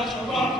Shabbat Shalom.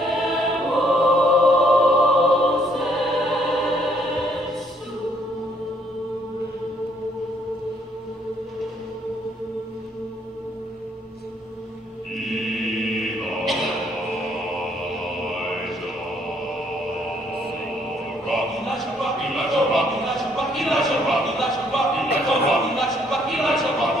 Elijah Rock, Elijah Rock, Elijah Rock, Elijah Rock, Elijah Rock, Elijah Rock, Elijah Rock, Elijah Rock.